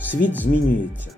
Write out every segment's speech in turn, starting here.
світ змінюється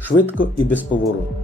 швидко і безповоротно.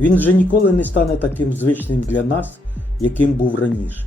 Він вже ніколи не стане таким звичним для нас, яким був раніше.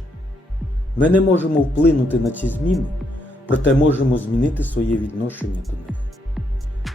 Ми не можемо вплинути на ці зміни, проте можемо змінити своє відношення до них.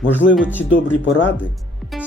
Можливо, ці добрі поради,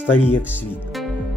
старі як світ,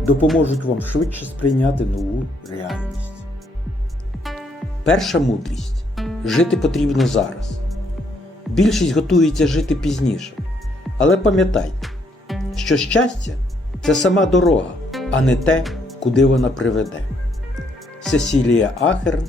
допоможуть вам швидше сприйняти нову реальність. Перша мудрість жити потрібно зараз. Більшість готується жити пізніше. Але пам'ятайте, що щастя це сама дорога, а не те, куди вона приведе. Сесілія Ахерн,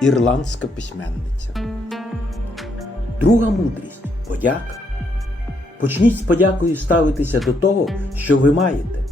ірландська письменниця. Друга мудрість подяка. Почніть з подякою ставитися до того, що ви маєте.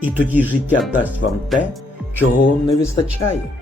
І тоді життя дасть вам те, чого вам не вистачає.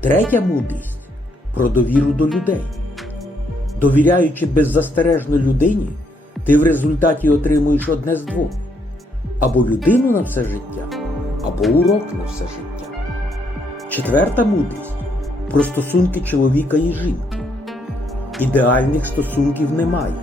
Третя мудрість про довіру до людей. Довіряючи беззастережно людині, ти в результаті отримуєш одне з двох: або людину на все життя, або урок на все життя. Четверта мудрість про стосунки чоловіка і жінки. Ідеальних стосунків немає.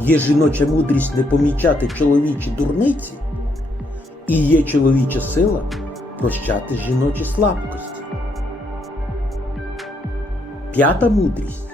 Є жіноча мудрість не помічати чоловічі дурниці, і є чоловіча сила прощати жіночі слабкості. П'ята мудрість.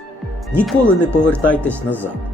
Ніколи не повертайтесь назад.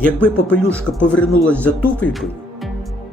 Якби попелюшка повернулась за туфелькою,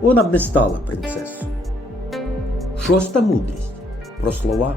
вона б не стала принцесою. Шоста мудрість про слова.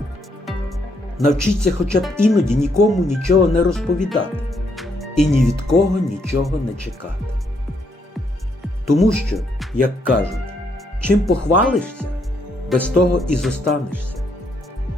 Навчіться хоча б іноді нікому нічого не розповідати і ні від кого нічого не чекати. Тому що, як кажуть, чим похвалишся, без того і зостанешся.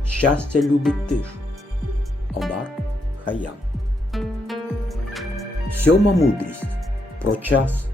Щастя любить тишу. Омар Хаям. Сьома мудрість про час.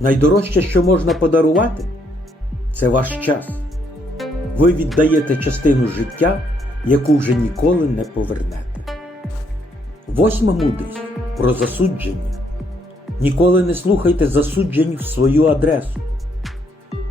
Найдорожче, що можна подарувати, це ваш час. Ви віддаєте частину життя, яку вже ніколи не повернете. Восьма мудрість про засудження. Ніколи не слухайте засуджень в свою адресу.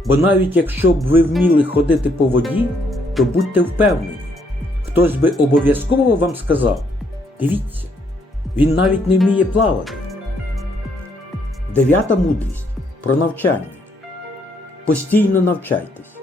Бо навіть якщо б ви вміли ходити по воді, то будьте впевнені, хтось би обов'язково вам сказав: дивіться, він навіть не вміє плавати. Дев'ята мудрість про навчання. Постійно навчайтесь.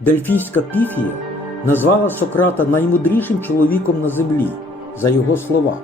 Дельфійська піфія назвала Сократа наймудрішим чоловіком на землі за його слова.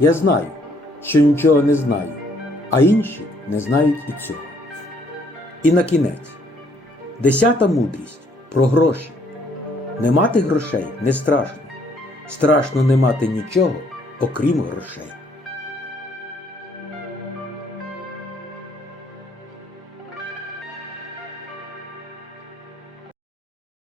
Я знаю, що нічого не знаю, а інші не знають і цього. І на кінець. Десята мудрість про гроші. Не мати грошей не страшно. Страшно не мати нічого, окрім грошей.